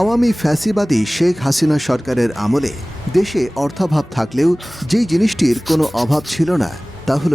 আওয়ামী ফ্যাসিবাদী শেখ হাসিনা সরকারের আমলে দেশে অর্থাভাব থাকলেও যেই জিনিসটির কোনো অভাব ছিল না, তা হল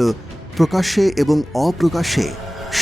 প্রকাশ্যে এবং অপ্রকাশ্যে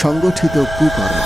সংগঠিত কুকর্ম।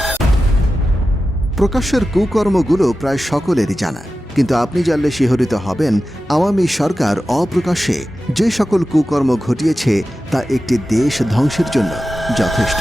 প্রকাশ্যের কুকর্মগুলো প্রায় সকলেরই জানা। কিন্তু আপনি জানলে শিহরিত হবেন, আওয়ামী সরকার অপ্রকাশ্যে যে সকল কুকর্ম ঘটিয়েছে, তা একটি দেশ ধ্বংসের জন্য যথেষ্ট।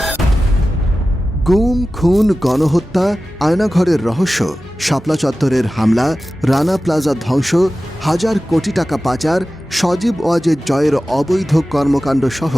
গুম, খুন, গণহত্যা, আয়নাঘরের রহস্য, শাপলা চত্বরের হামলা, রানা প্লাজা ধ্বংস, হাজার কোটি টাকা পাচার, সজীব ওয়াজের জয়ের অবৈধ কর্মকাণ্ড সহ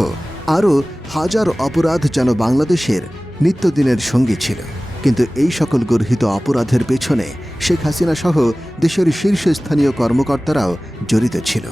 আরও হাজার অপরাধ যেন বাংলাদেশের নিত্যদিনের সঙ্গী ছিল। কিন্তু এই সকল গর্হিত অপরাধের পেছনে শেখ হাসিনা সহ দেশের শীর্ষস্থানীয় কর্মকর্তারাও জড়িত ছিল।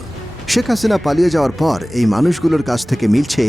শেখ হাসিনা পালিয়ে যাওয়ার পর এই মানুষগুলোর কাছ থেকে মিলছে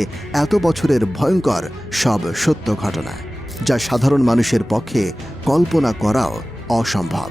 এত বছরের ভয়ঙ্কর সব সত্য ঘটনা। যা সাধারণ মানুষের পক্ষে কল্পনা করাও অসম্ভব।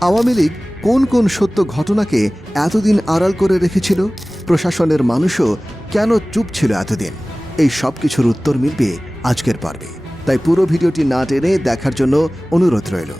আওয়ামী লীগ কোন কোন সত্য ঘটনাকে এতদিন আড়াল করে রেখেছিল? প্রশাসনের মানুষও কেন চুপ ছিল এতদিন? এই সব কিছুর উত্তর মিলবে আজকের পর্বে। তাই পুরো ভিডিওটি না টেনে দেখার জন্য অনুরোধ রইল।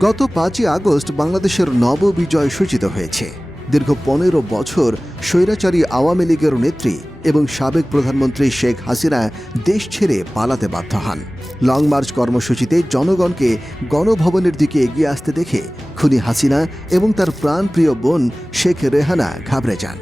গত পাঁচই আগস্ট বাংলাদেশের নববিজয় সূচিত হয়েছে। দীর্ঘ পনেরো বছর স্বৈরাচারী আওয়ামী লীগের নেত্রী এবং সাবেক প্রধানমন্ত্রী শেখ হাসিনা দেশ ছেড়ে পালাতে বাধ্য হন। লং মার্চ কর্মসূচিতে জনগণকে গণভবনের দিকে এগিয়ে আসতে দেখে খুনি হাসিনা এবং তার প্রাণপ্রিয় বোন শেখ রেহানা ঘাবড়ে যান।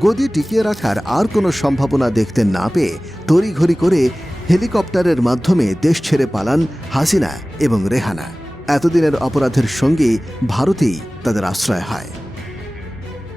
গদি টিকিয়ে রাখার আর কোনো সম্ভাবনা দেখতে না পেয়ে তড়িঘড়ি করে হেলিকপ্টারের মাধ্যমে দেশ ছেড়ে পালান হাসিনা এবং রেহানা। এতদিনের অপরাধের সঙ্গে ভারতেই তাদের আশ্রয় হয়।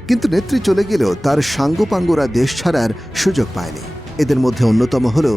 কিন্তু নেত্রী চলে গেলেও তার সাঙ্গপাঙ্গরা দেশ ছাড়ার সুযোগ পায়নি। এদের মধ্যে অন্যতম হল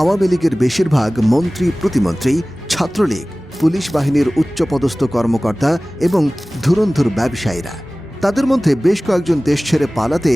আওয়ামী লীগের বেশিরভাগ মন্ত্রী, প্রতিমন্ত্রী, ছাত্রলীগ, পুলিশ বাহিনীর উচ্চপদস্থ কর্মকর্তা এবং ধুরন্ধুর ব্যবসায়ীরা। তাদের মধ্যে বেশ কয়েকজন দেশ ছেড়ে পালাতে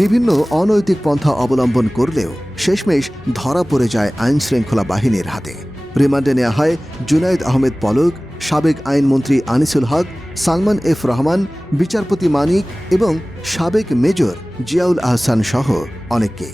বিভিন্ন অনৈতিক পন্থা অবলম্বন করলেও শেষমেশ ধরা পড়ে যায় আইন শৃঙ্খলা বাহিনীর হাতে। রিমান্ডে নেওয়া হয় জুনাইদ আহমেদ পলক, সাবেক আইনমন্ত্রী আনিসুল হক সালমান এফ রহমান, বিচারপতি মানিক এবং সাবেক মেজর জিয়াউল আহসান সহ অনেককে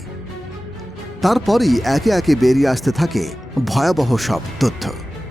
তারপরই একে একে বেরিয়ে আসতে থাকে ভয়াবহ সব তথ্য।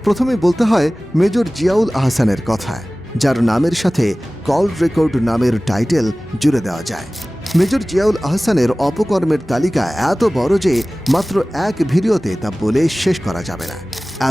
প্রথমে বলতে হয় মেজর জিয়াউল আহসানের কথা, যার নামের সাথে কল রেকর্ড নামের টাইটেল জুড়ে দেওয়া যায়। মেজর জিয়াউল আহসানের অপকর্মের তালিকা এত বড় যে মাত্র এক ভিডিওতে তা বলে শেষ করা যাবে না।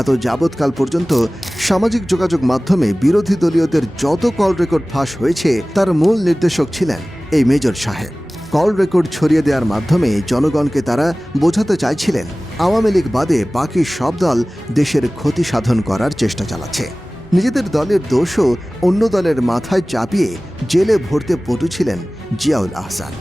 এত যাবৎকাল পর্যন্ত সামাজিক যোগাযোগ মাধ্যমে বিরোধী দলীয়দের যত কল রেকর্ড ফাঁস হয়েছে, তার মূল নির্দেশক ছিলেন এই মেজর সাহেব কল রেকর্ড ছড়িয়ে দেওয়ার মাধ্যমে জনগণকে তারা বোঝাতে চাইছিলেন, আওয়ামী লীগ বাদে বাকি সব দল দেশের ক্ষতি সাধন করার চেষ্টা চালাচ্ছে। নিজেদের দলের দোষও অন্য দলের মাথায় চাপিয়ে জেলে ভরতে পটু ছিলেন জিয়াউল আহসান।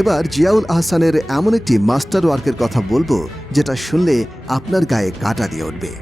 এবার জিয়াউল আহসানের এমন একটি মাস্টার ওয়ার্কের কথা বলব, যেটা শুনলে আপনার গায়ে কাটা দিয়ে উঠবে।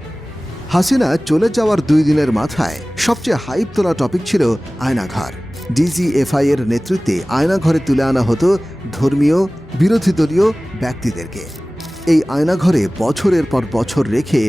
হাসিনা চলে যাওয়ার দুই দিনের মাথায় সবচেয়ে হাইপ তোলা টপিক ছিল আয়নাঘর। ডিজিএফআই এর নেতৃত্বে আয়নাঘরে তুলে আনা হতো ধর্মীয়, বিরোধী দলীয় ব্যক্তিদেরকে। এই আয়নাঘরে বছরের পর বছর রেখে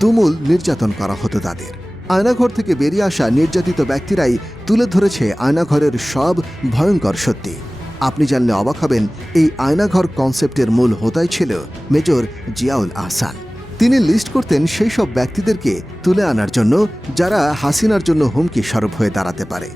তুমুল নির্যাতন করা হতো তাদের। আয়নাঘর থেকে বেরিয়ে আসা নির্যাতিত ব্যক্তিরাই তুলে ধরেছে আয়নাঘরের সব ভয়ঙ্কর সত্যি। আপনি জানলে অবাক হবেন, এই আয়নাঘর কনসেপ্টের মূল হোতাই ছিল মেজর জিয়াউল আহসান। তিনি লিস্ট করতেন সেই সব ব্যক্তিদেরকে তুলে আনার জন্য, যারা হাসিনার জন্য হুমকি স্বরূপ হয়ে দাঁড়াতে পারে।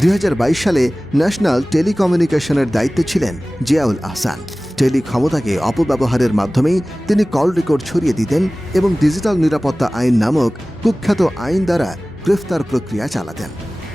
দুই হাজার বাইশ সালে ন্যাশনাল টেলিকমিউনিকেশনের দায়িত্বে ছিলেন জিয়াউল আহসান। টেলি ক্ষমতাকে অপব্যবহারের মাধ্যমেই তিনি কল রেকর্ড ছড়িয়ে দিতেন এবং ডিজিটাল নিরাপত্তা আইন নামক কুখ্যাত আইন দ্বারা গ্রেফতার প্রক্রিয়া চালাতেন।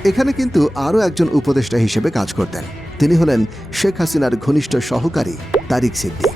এখানে কিন্তু আরও একজন উপদেষ্টা হিসেবে কাজ করতেন। তিনি হলেন শেখ হাসিনার ঘনিষ্ঠ সহকারী তারিক সিদ্দিক।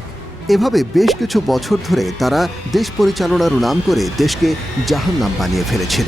এভাবে বেশ কিছু বছর ধরে তারা দেশ পরিচালনার নাম করে দেশকে জাহান্নাম বানিয়ে ফেলেছিল।